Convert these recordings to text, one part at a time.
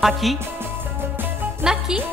秋。マキ好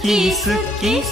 き好き好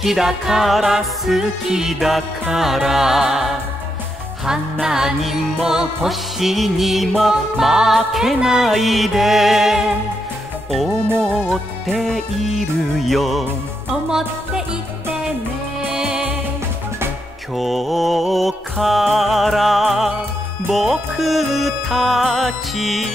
きだから好きだから。花にも星にも負けないで。思っているよ。思っていてね。今日から僕たち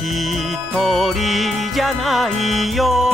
一人じゃないよ。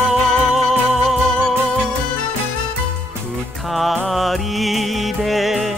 二人で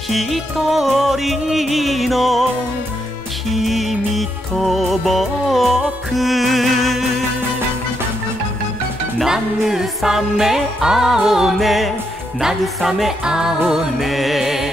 一人の君と僕。慰め合おうね。慰め合おうね。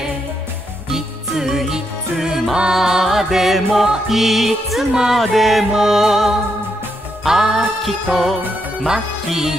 までもいつまでも秋と牧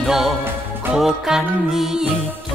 の交換に行き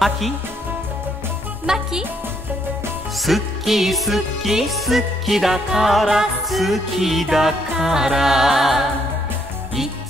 秋？マキ好き好き好きだから好きだから。い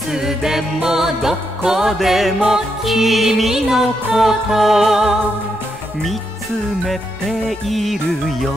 つでもどこでも君のこと見つめているよ。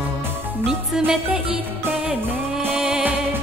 見つめていってね。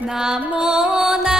名もない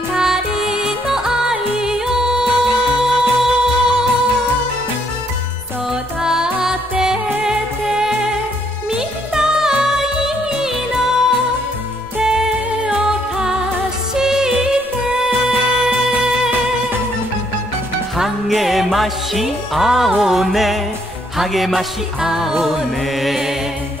励まし合おうね。励まし合おうね。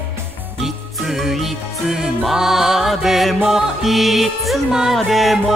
いついつまでもいつまでも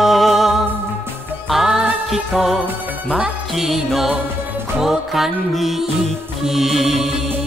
秋と牧の交換に行き。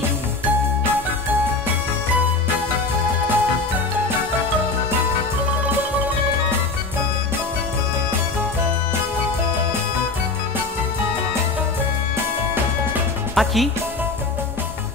秋？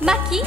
マキ好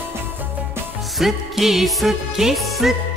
き好き好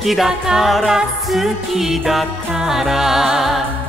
きだから好きだから。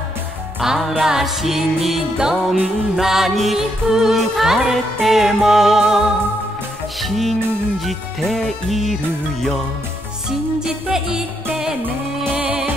嵐にどんなに吹かれても信じているよ。信じていてね。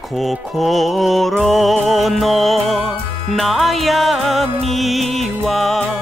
心の悩みは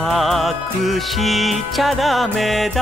隠しちゃダメだ。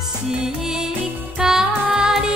しっかり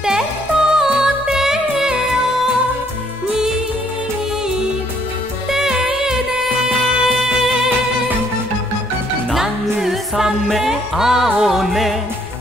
手と手を握ってね。慰め合おうね。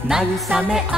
慰め合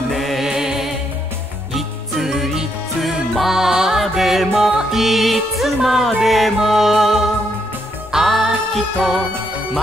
おうね。いついつまでもいつまでも秋と牧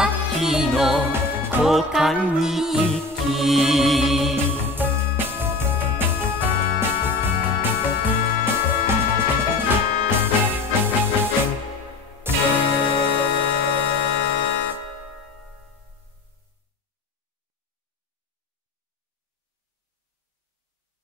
の交換に行き